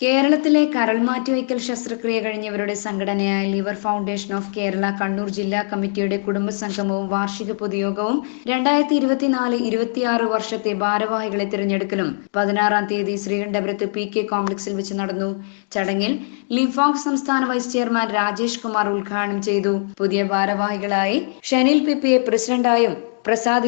കേരളത്തിലെ കരൾ മാറ്റിവയ്ക്കൽ ശസ്ത്രക്രിയ കഴിഞ്ഞവരുടെ സംഘടനയായ liver foundation of Kerala Kannur ജില്ലാ കമ്മിറ്റിയുടെ കുടുംബസംഗമവും വാർഷിക പൊതുയോഗവും രണ്ടായിരത്തി ഇരുപത്തിനാല് ഇരുപത്തിയാറ് വർഷത്തെ ഭാരവാഹികളെ തിരഞ്ഞെടുക്കലും പതിനാറാം തീയതി ശ്രീകണ്ഠപുരത്ത് പി കെ കോംപ്ലക്സിൽ വെച്ച് നടന്നു. ചടങ്ങിൽ ലിംഫോങ് സംസ്ഥാന വൈസ് ചെയർമാൻ രാജേഷ് കുമാർ ഉദ്ഘാടനം ചെയ്തു. പുതിയ ഭാരവാഹികളായി ഷനിൽ പിപ്പിയെ പ്രസിഡന്റായും പ്രസാദ്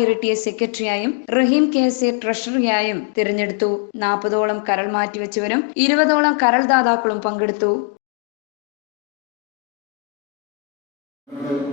ഇരട്ടിയെ സെക്രട്ടറിയായും റഹീം കെ എസ് എ ട്രഷറിയായും തിരഞ്ഞെടുത്തു. നാൽപ്പതോളം കരൾ മാറ്റിവെച്ചവരും ഇരുപതോളം കരൾ ദാതാക്കളും പങ്കെടുത്തു.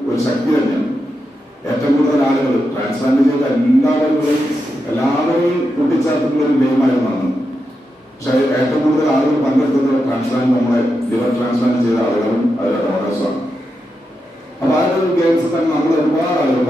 ഒരു ശക്തി തന്നെയാണ് ഏറ്റവും കൂടുതൽ ആളുകൾ ട്രാൻസ്പ്ലാന്റ് ചെയ്ത എല്ലാവരും എല്ലാവരെയും കൂട്ടിച്ചേർത്തിട്ടുള്ള ഒരു ഗെയിമായിരുന്നാണ് പക്ഷെ ഏറ്റവും കൂടുതൽ ആളുകൾ പങ്കെടുത്തത് ട്രാൻസ്പ്ലാന്റ് നമ്മളെ ലിവർ ട്രാൻസ്പ്ലാന്റ് ചെയ്ത ആളുകളും അതിലെ ഡോണേഴ്സുമാണ് അപ്പൊ ആ ഒരു ഗെയിംസ് തന്നെ നമ്മൾ ഒരുപാട് ആളുകൾ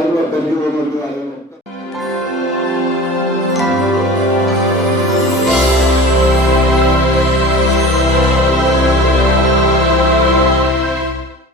പങ്കെടുത്ത ആളുകൾ എനിക്ക് തോന്നുന്നത്